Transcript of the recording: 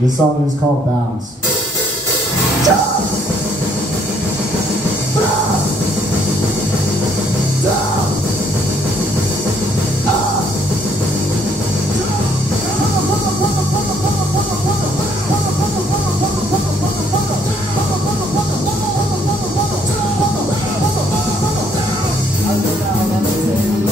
This song is called Bounce.